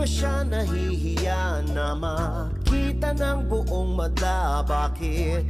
ba siya nahihiya na makita ng buong madla? Bakit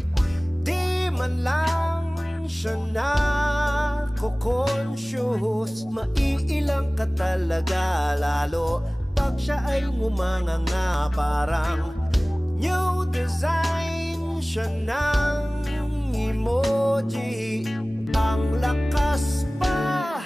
di man lang siya nakukonscious? Maiilang ka talaga lalo pag siya ay ngumanga nga parang New design siya ng emoji Ang lakas pa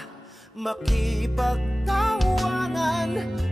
makipagtawa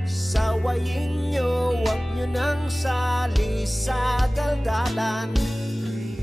Sawayin nyo, wag nyo nang sali sa daldalan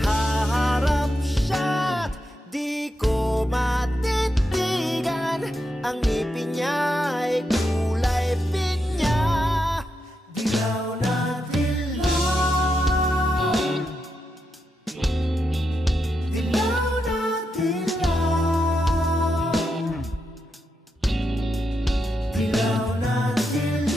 Haharap siya't di ko matitigan Ang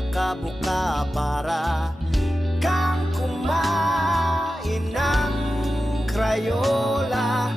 nakabuka para kang kumain ng Crayola.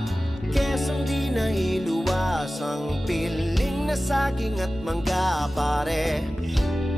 Kesong di na iluwas ang piling na saging at mangga pare.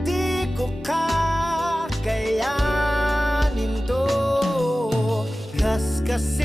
Di ko kakayanin to. Kaskasin pa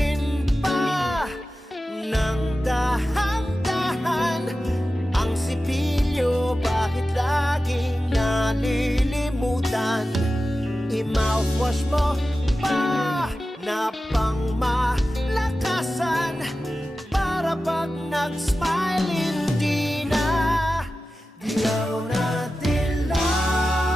mouthwash more.